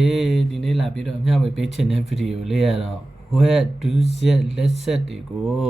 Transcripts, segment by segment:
ဒီဒီနေ့လာပြီးတော့အမျှဝေပေးချင်တဲ့ဗီဒီယိုလေးရတော့ဝက်ဒူးဆက်လက်ဆက်တွေကို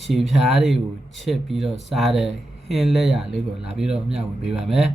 ခြေဖြားတွေကိုချစ်ပြီးတော့စားတဲ့ဟင်းလက်ရလေးကိုလာပြီးတော့အမျှဝေပေးပါမယ်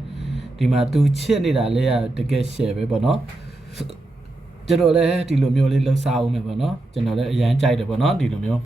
ဒီမှာသူချစ်နေတာလေးရတကယ်ရှယ်ပဲပေါ့နော်ကျွန်တော်လည်းဒီလိုမျိုးလေးလှုပ်ရှားအောင်မယ်ပေါ့နော်ကျွန်တော်လည်းအရန်ကြိုက်တယ်ပေါ့နော်ဒီလိုမျိုး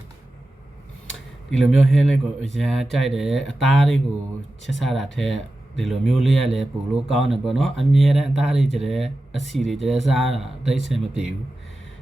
ဒီလိုမျိုးဟင်းလေးကိုအရန်ကြိုက်တယ်အသားလေးကိုချစ်စားတာထက် ဒီလိုမျိုးလေးရလဲပို့လို့ကောင်းတယ်ပေါ့နော်အမြဲတမ်းအသားလေးကြတဲ့အစီတွေကြတဲ့စားတာအသိအဆင်မပြေဘူး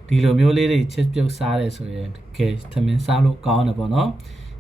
ဒီလိုမျိုးလေးတွေချစ်ပြုတ်စားတယ်ဆိုရင်တကယ်သမင်းစားလို့ကောင်းတယ်ပေါ့နော်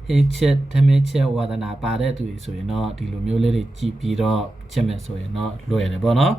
ဟင်းချစ်သမင်းချစ်ဝါဒနာပါတဲ့သူတွေဆိုရင်တော့ဒီလိုမျိုးလေးတွေကြည်ပြီးတော့ချစ်မယ်ဆိုရင်တော့လွယ်တယ်ပေါ့နော်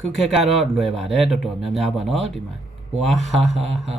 ခုခက်ကတော့လွယ်ပါတယ်တော်တော်များများပါเนาะဒီမှာဝါဟာဟာဟာ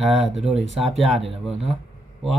အဲသူတို့တွေစားပြနေတယ်ပေါ့เนาะဝါ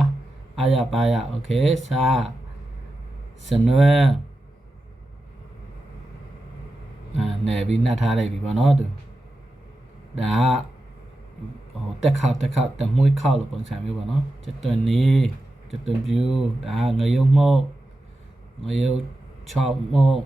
အာရပါရโอเคစားစနွဲ အဲနယ်ပြီးနှက်ထားလိုက်ပြီပေါ့နော်သူဒါကဟိုတက်ခါတက်ခါတမွေးခါလို့ပုံစံမျိုးပေါ့နော်ကျွတ်တွင်နေကျွတ်တွင်ပြူဒါကငရုတ်မှုတ်ငရုတ်6မှုတ်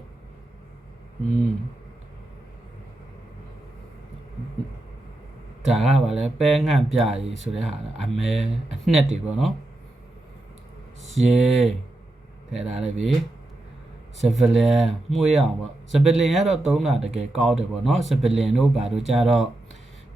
อืมဒါကဗာလဲပဲငန့်ပြကြီးဆိုတဲ့ဟာအမဲအနှစ်တွေပေါ့နော်ရေထဲထားလိုက်ပြီ စပလင်မှုရအောင်ပေါ့စပလင်ကတော့သုံးတာတကယ်ကောင်းတယ်ပေါ့နော်စပလင်တို့ဘာတို့ကြတော့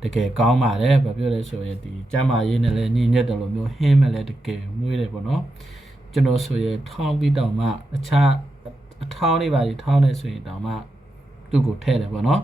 တကယ်ကောင်းပါတယ်ဘာပြောလဲဆိုရင်ဒီကျမ်းမာရေးနဲ့လည်းညီညွတ်တယ်လို့မျိုးဟင်းမဲ့လည်းတကယ်မွေးတယ်ပေါ့နော်ကျွန်တော်ဆိုရင်ထောင်းပြီးတောင်မှအခြားအထောင်းလေးပါဒီထောင်းနေဆိုရင်တောင်မှသူ့ကိုထည့်တယ်ပေါ့နော်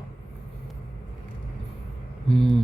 อืม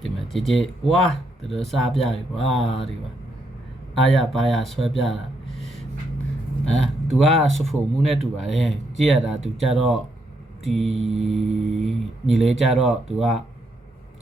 ဒီမှာကြည်ကြည်ဝါသူတို့စားပြပြီကွာဒီပါအာရပါရဆွဲပြတာ အဲသူကစဖို့မှုနဲ့တူပါတယ်ကြည့်ရတာသူကြတော့ဒီညီလေးကြတော့သူက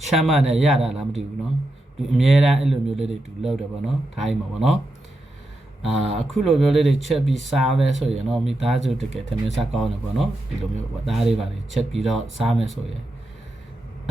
ချမ်းမနဲ့ရတာလားမသိဘူးเนาะသူအမြဲတမ်းအဲ့လိုမျိုးလေးတွေသူလောက်တယ်ပေါ့เนาะထားရင်ပါပေါ့เนาะအာအခုလိုမျိုးလေးတွေချက်ပြီးစားပဲဆိုရင်တော့မိသားစုတကယ်သမင်းစားကောင်းတယ်ပေါ့နော်ဒီလိုမျိုးပေါ့သားတွေပါတွေချက်ပြီးတော့စားမယ်ဆိုရင်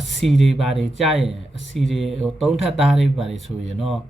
အစီတွေပါတွေကြရင်အစီတွေဟိုသုံးထပ်သားတွေပါတွေဆိုရင်တော့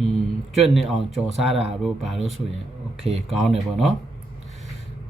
อืมကျွတ်နေအောင်ကြော်စားတာတို့ပါလို့ဆိုရင်โอเคကောင်းတယ်ပေါ့နော်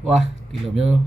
ဝါဒီလိုမျိုး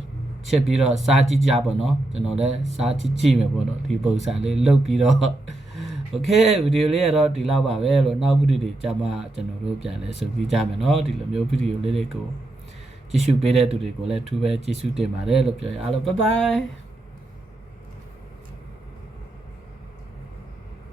ချက်ပြီးတော့စားကြည့်ကြပါနော်ကျွန်တော်လည်းစားကြည့်ကြည့်မယ်ပေါ့နော်ဒီပုံစံလေးလုတ်ပြီးတော့ โอเคဗီဒီယိုလေးကတော့ဒီလောက်ပါပဲလို့နောက်ဗီဒီယိုတွေကြာမှကျွန်တော်တို့ပြန်လဲဆိုပြီးကြမယ်เนาะဒီလိုမျိုးဗီဒီယိုလေးတွေကိုကြည့်ရှုပေးတဲ့သူတွေကိုလည်းသူပဲကြည့်ရှုတင်ပါတယ်လို့ပြောရအောင်ဘိုင်ဘိုင်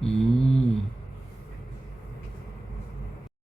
อืม ม